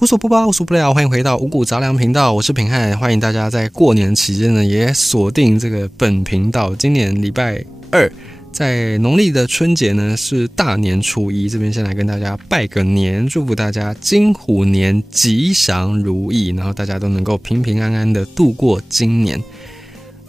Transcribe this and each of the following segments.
无所不包，无所不聊，欢迎回到五谷杂粮频道，我是平汉，欢迎大家在过年期间呢也锁定这个本频道。今年礼拜二，在农历的春节呢是大年初一，这边先来跟大家拜个年，祝福大家金虎年吉祥如意，然后大家都能够平平安安的度过今年。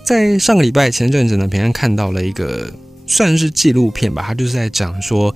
在上个礼拜前阵子呢，平安看到了一个算是纪录片吧，他就是在讲说。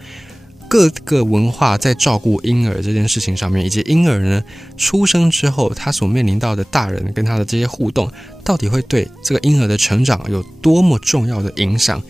各个文化在照顾婴儿这件事情上面，以及婴儿呢出生之后，他所面临到的大人跟他的这些互动，到底会对这个婴儿的成长有多么重要的影响？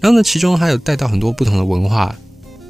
然后呢，其中还有带到很多不同的文化，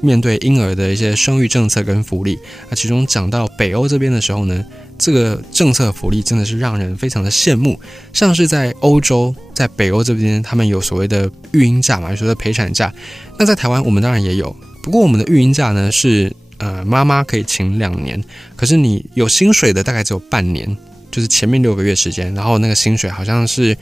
面对婴儿的一些生育政策跟福利。那其中讲到北欧这边的时候呢，这个政策福利真的是让人非常的羡慕。像是在欧洲，在北欧这边，他们有所谓的育婴假嘛，所谓的陪产假。那在台湾，我们当然也有。不过我们的育婴假呢是呃妈妈可以请两年，可是你有薪水的大概只有半年，就是前面六个月时间，然后那个薪水好像是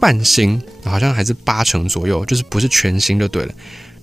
半薪，好像还是八成左右，就是不是全薪就对了。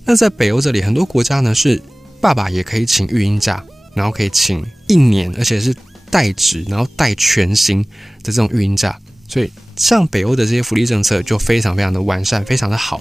那在北欧这里很多国家呢是爸爸也可以请育婴假，然后可以请一年，而且是代职，然后带全薪的这种育婴假，所以像北欧的这些福利政策就非常非常的完善，非常的好。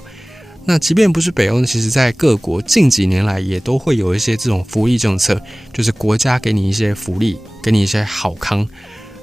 那即便不是北欧，其实在各国近几年来也都会有一些这种福利政策，就是国家给你一些福利，给你一些好康。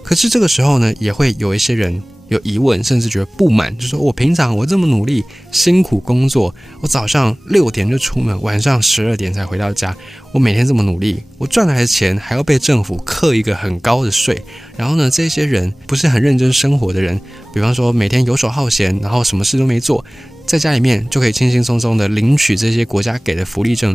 可是这个时候呢，也会有一些人有疑问，甚至觉得不满，就说我平常我这么努力辛苦工作，我早上六点就出门，晚上十二点才回到家，我每天这么努力，我赚来的钱还要被政府课一个很高的税。然后呢，这些人不是很认真生活的人，比方说每天游手好闲，然后什么事都没做。在家里面就可以轻轻松松的领取这些国家给的福利政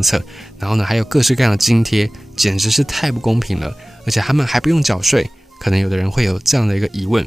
策，然后呢，还有各式各样的津贴，简直是太不公平了。而且他们还不用缴税，可能有的人会有这样的一个疑问。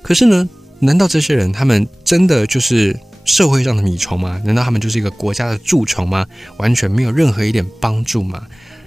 可是呢，难道这些人他们真的就是社会上的米虫吗？难道他们就是一个国家的蛀虫吗？完全没有任何一点帮助吗？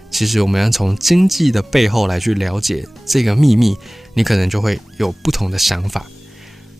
其实我们要从经济的背后来去了解这个秘密，你可能就会有不同的想法。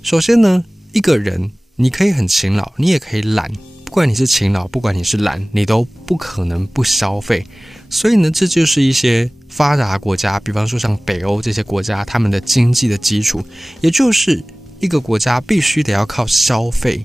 首先呢，一个人。你可以很勤劳，你也可以懒。不管你是勤劳，不管你是懒，你都不可能不消费。所以呢，这就是一些发达国家，比方说像北欧这些国家，他们的经济的基础，也就是一个国家必须得要靠消费、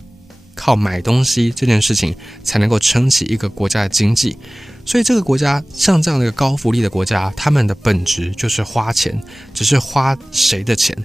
靠买东西这件事情，才能够撑起一个国家的经济。所以这个国家像这样的一个高福利的国家，他们的本质就是花钱，只是花谁的钱。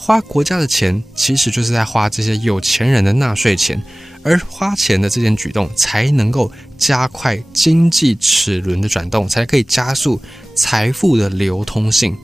花国家的钱，其实就是在花这些有钱人的纳税钱，而花钱的这件举动，才能够加快经济齿轮的转动，才可以加速财富的流通性。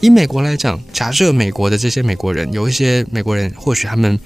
以美国来讲，假设美国的这些美国人，有一些美国人，或许他们。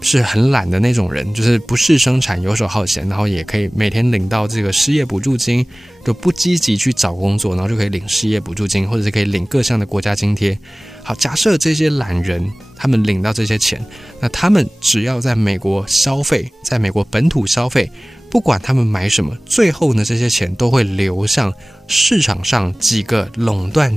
是很懒的那种人，就是不是生产、游手好闲，然后也可以每天领到这个失业补助金，就不积极去找工作，然后就可以领失业补助金，或者是可以领各项的国家津贴。好，假设这些懒人他们领到这些钱，那他们只要在美国消费，在美国本土消费，不管他们买什么，最后呢，这些钱都会流向市场上几个垄断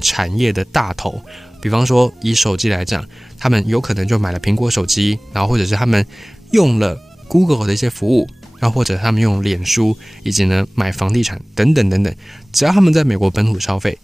产业的大头。比方说，以手机来讲，他们有可能就买了苹果手机，然后或者是他们用了 Google 的一些服务，然后或者他们用脸书，以及呢买房地产等等等等。只要他们在美国本土消费，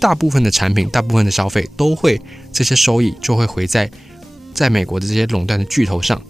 大部分的产品、大部分的消费都会这些收益就会回在在美国的这些垄断的巨头上。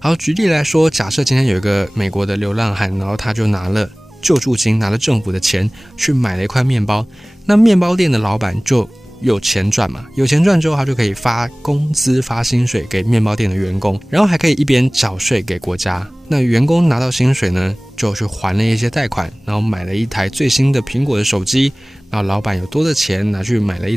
好，举例来说，假设今天有一个美国的流浪汉，然后他就拿了救助金，拿了政府的钱去买了一块面包，那面包店的老板就。有钱赚嘛？有钱赚之后，他就可以发工资、发薪水给面包店的员工，然后还可以一边缴税给国家。那员工拿到薪水呢，就去还了一些贷款，然后买了一台最新的苹果的手机。然后老板有多的钱拿去买了一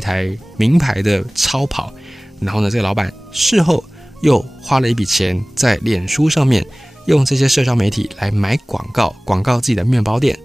台名牌的超跑。然后呢，这个老板事后又花了一笔钱在脸书上面，用这些社交媒体来买广告，广告自己的面包店。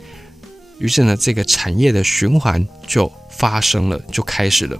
于是呢，这个产业的循环就。发生了就开始了，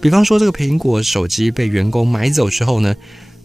比方说这个苹果手机被员工买走之后呢，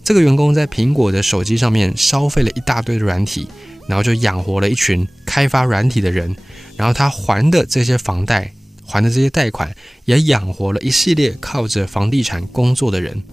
这个员工在苹果的手机上面消费了一大堆的软体，然后就养活了一群开发软体的人，然后他还的这些房贷，还的这些贷款，也养活了一系列靠着房地产工作的人。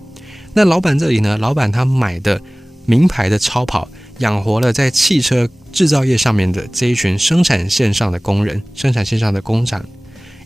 那老板这里呢，老板他买的名牌的超跑，养活了在汽车制造业上面的这一群生产线上的工人，生产线上的工厂。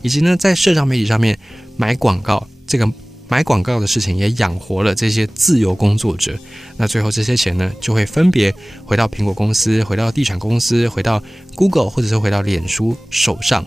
以及呢在社交媒体上面买广告，这个买广告的事情也养活了这些自由工作者。那最后这些钱呢，就会分别回到苹果公司、回到地产公司、回到 Google 或者是回到脸书手上。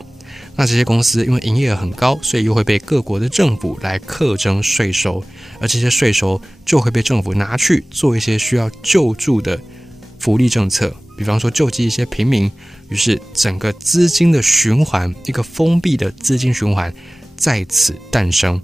那这些公司因为营业额很高，所以又会被各国的政府来课征税收，而这些税收就会被政府拿去做一些需要救助的福利政策，比方说救济一些平民。于是整个资金的循环，一个封闭的资金循环在此诞生。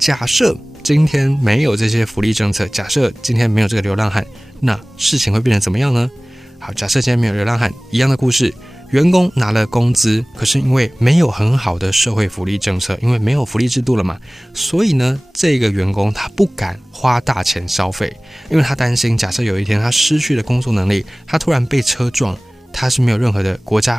假设今天没有这些福利政策，假设今天没有这个流浪汉，那事情会变成怎么样呢？好，假设今天没有流浪汉，一样的故事。员工拿了工资，可是因为没有很好的社会福利政策，因为没有福利制度了嘛，所以呢，这个员工他不敢花大钱消费，因为他担心，假设有一天他失去了工作能力，他突然被车撞，他是没有任何的国家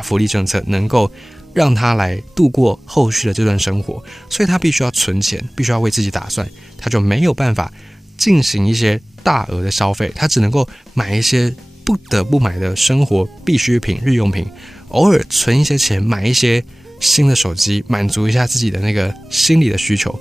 福利政策能够让他来度过后续的这段生活，所以他必须要存钱，必须要为自己打算，他就没有办法进行一些大额的消费，他只能够买一些不得不买的生活必需品、日用品。偶尔存一些钱买一些新的手机，满足一下自己的那个心理的需求。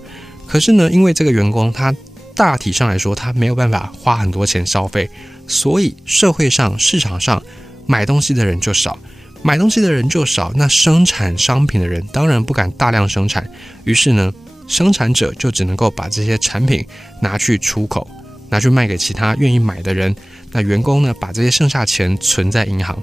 可是呢，因为这个员工他大体上来说他没有办法花很多钱消费，所以社会上市场上买东西的人就少，买东西的人就少，那生产商品的人当然不敢大量生产。于是呢，生产者就只能够把这些产品拿去出口，拿去卖给其他愿意买的人。那员工呢，把这些剩下钱存在银行。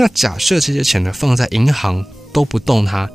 那假设这些钱呢放在银行都不动它，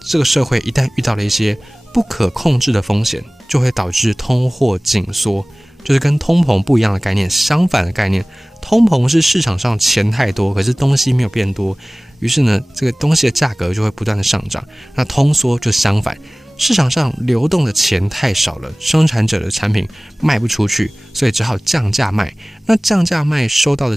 这个社会一旦遇到了一些不可控制的风险，就会导致通货紧缩，就是跟通膨不一样的概念，相反的概念。通膨是市场上钱太多，可是东西没有变多，于是呢，这个东西的价格就会不断的上涨。那通缩就相反。市场上流动的钱太少了，生产者的产品卖不出去，所以只好降价卖。那降价卖收到的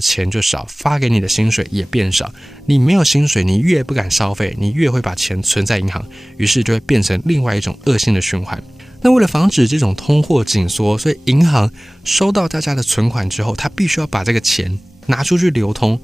钱就少，发给你的薪水也变少。你没有薪水，你越不敢消费，你越会把钱存在银行，于是就会变成另外一种恶性的循环。那为了防止这种通货紧缩，所以银行收到大家的存款之后，它必须要把这个钱拿出去流通。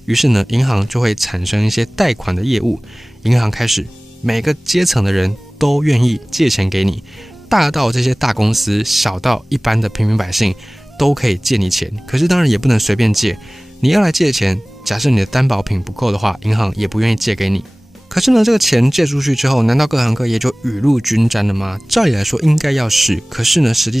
于是呢，银行就会产生一些贷款的业务。银行开始每个阶层的人。都愿意借钱给你，大到这些大公司，小到一般的平民百姓，都可以借你钱。可是当然也不能随便借，你要来借钱，假设你的担保品不够的话，银行也不愿意借给你。可是呢，这个钱借出去之后，难道各行各业就雨露均沾了吗？照理来说应该要是，可是呢，实际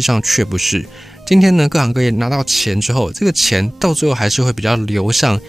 上却不是。今天呢，各行各业拿到钱之后，这个钱到最后还是会比较流向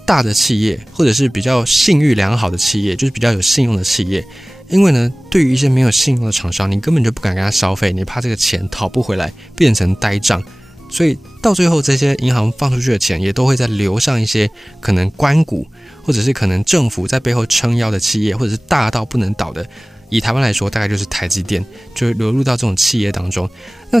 大的企业，或者是比较信誉良好的企业，就是比较有信用的企业。因为呢，对于一些没有信用的厂商，你根本就不敢跟他消费，你怕这个钱讨不回来，变成呆账，所以到最后，这些银行放出去的钱，也都会在流上一些可能关谷，或者是可能政府在背后撑腰的企业，或者是大到不能倒的。以台湾来说，大概就是台积电，就流入到这种企业当中。那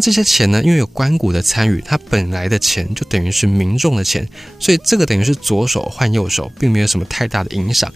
这些钱呢，因为有关谷的参与，它本来的钱就等于是民众的钱，所以这个等于是左手换右手，并没有什么太大的影响。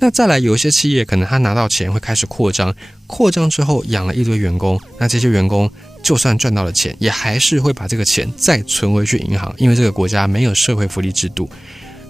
那再来，有一些企业可能他拿到钱会开始扩张，扩张之后养了一堆员工，那这些员工就算赚到了钱，也还是会把这个钱再存回去银行，因为这个国家没有社会福利制度，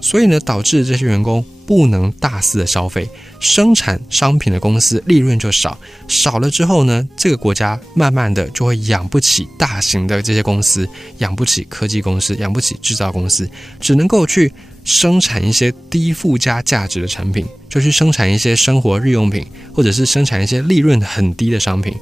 所以呢，导致这些员工不能大肆的消费，生产商品的公司利润就少，少了之后呢，这个国家慢慢的就会养不起大型的这些公司，养不起科技公司，养不起制造公司，只能够去。生产一些低附加价值的产品，就去生产一些生活日用品，或者是生产一些利润很低的商品。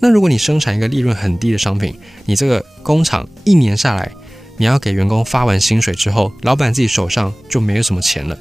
那如果你生产一个利润很低的商品，你这个工厂一年下来，你要给员工发完薪水之后，老板自己手上就没有什么钱了。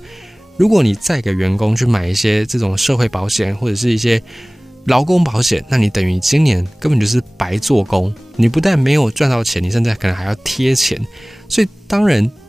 如果你再给员工去买一些这种社会保险或者是一些劳工保险，那你等于今年根本就是白做工。你不但没有赚到钱，你现在可能还要贴钱。所以当然。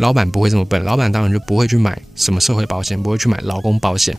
老板不会这么笨，老板当然就不会去买什么社会保险，不会去买劳工保险。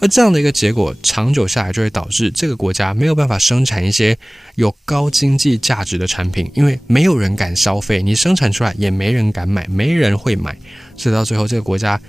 而这样的一个结果，长久下来就会导致这个国家没有办法生产一些有高经济价值的产品，因为没有人敢消费，你生产出来也没人敢买，没人会买，所以到最后这个国家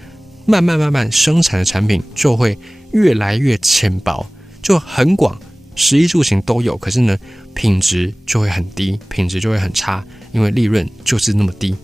慢慢慢慢生产的产品就会越来越浅薄，就很广，食衣住行都有，可是呢，品质就会很低，品质就会很差，因为利润就是那么低。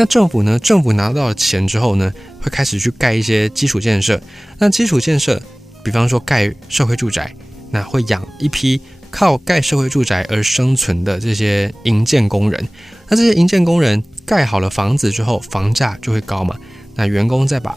那政府呢？政府拿到了钱之后呢？会开始去盖一些基础建设。那基础建设，比方说盖社会住宅，那会养一批靠盖社会住宅而生存的这些营建工人。那这些营建工人盖好了房子之后，房价就会高嘛。那员工再把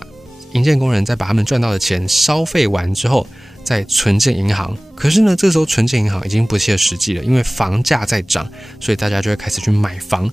营建工人再把他们赚到的钱消费完之后。再存进银行，可是呢，这时候存进银行已经不切实际了，因为房价在涨，所以大家就会开始去买房。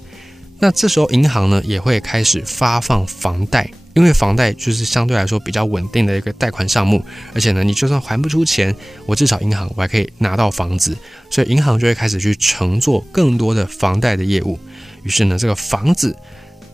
那这时候银行呢也会开始发放房贷，因为房贷就是相对来说比较稳定的一个贷款项目，而且呢，你就算还不出钱，我至少银行我还可以拿到房子，所以银行就会开始去乘坐更多的房贷的业务。于是呢，这个房子。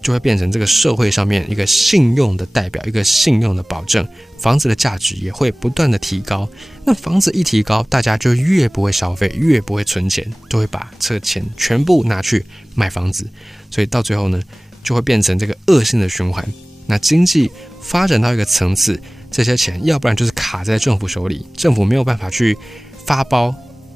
就会变成这个社会上面一个信用的代表，一个信用的保证。房子的价值也会不断的提高。那房子一提高，大家就越不会消费，越不会存钱，都会把这钱全部拿去买房子。所以到最后呢，就会变成这个恶性的循环。那经济发展到一个层次，这些钱要不然就是卡在政府手里，政府没有办法去发包。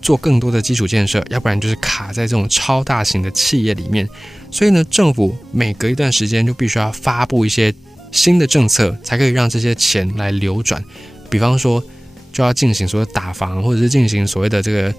做更多的基础建设，要不然就是卡在这种超大型的企业里面。所以呢，政府每隔一段时间就必须要发布一些新的政策，才可以让这些钱来流转。比方说，就要进行所谓打房，或者是进行所谓的这个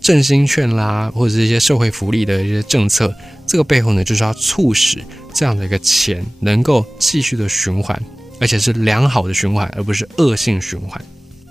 振兴券啦，或者是一些社会福利的一些政策。这个背后呢，就是要促使这样的一个钱能够继续的循环，而且是良好的循环，而不是恶性循环。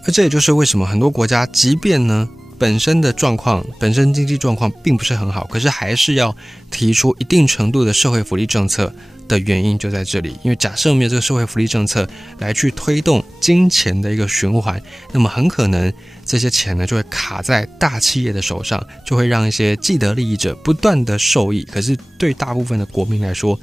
而这也就是为什么很多国家，即便呢。本身的状况，本身经济状况并不是很好，可是还是要提出一定程度的社会福利政策的原因就在这里。因为假设没有这个社会福利政策来去推动金钱的一个循环，那么很可能这些钱呢就会卡在大企业的手上，就会让一些既得利益者不断的受益。可是对大部分的国民来说，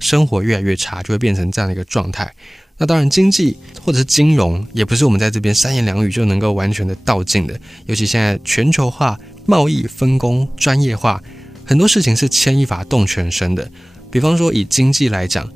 生活越来越差，就会变成这样的一个状态。那当然，经济或者是金融也不是我们在这边三言两语就能够完全的道尽的。尤其现在全球化、贸易分工、专业化，很多事情是牵一发动全身的。比方说，以经济来讲，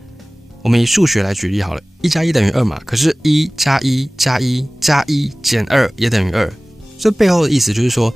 我们以数学来举例好了，一加一等于二嘛。可是，一加一加一加一减二也等于二。这背后的意思就是说，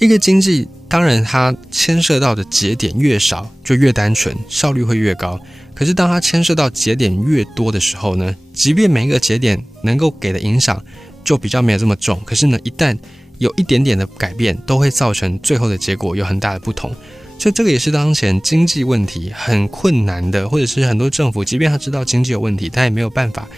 一个经济当然它牵涉到的节点越少，就越单纯，效率会越高。可是，当它牵涉到节点越多的时候呢，即便每一个节点能够给的影响就比较没有这么重，可是呢，一旦有一点点的改变，都会造成最后的结果有很大的不同。所以，这个也是当前经济问题很困难的，或者是很多政府，即便他知道经济有问题，他也没有办法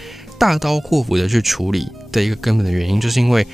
大刀阔斧的去处理的一个根本的原因，就是因为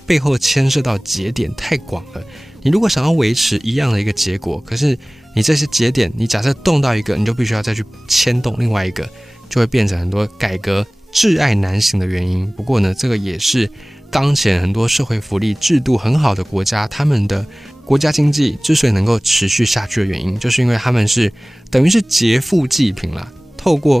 背后牵涉到节点太广了。你如果想要维持一样的一个结果，可是你这些节点，你假设动到一个，你就必须要再去牵动另外一个，就会变成很多改革挚爱难行的原因。不过呢，这个也是当前很多社会福利制度很好的国家，他们的国家经济之所以能够持续下去的原因，就是因为他们是等于是劫富济贫了，透过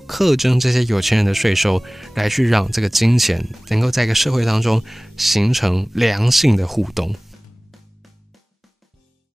克征这些有钱人的税收，来去让这个金钱能够在一个社会当中形成良性的互动。